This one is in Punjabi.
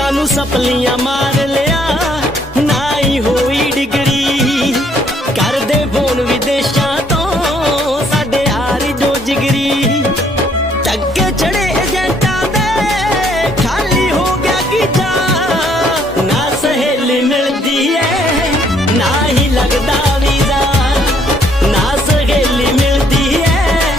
ਸਾਨੂੰ ਸਪਲੀਆਂ ਮਾਰ ਲਿਆ। ਨਾਈ ਹੋਈ ਡਿਗਰੀ। ਕਰਦੇ ਫੋਨ ਵਿਦੇਸ਼ਾਂ ਤੋਂ ਸਾਡੇ ਯਾਰ ਜੋ ਜਿਗਰੀ।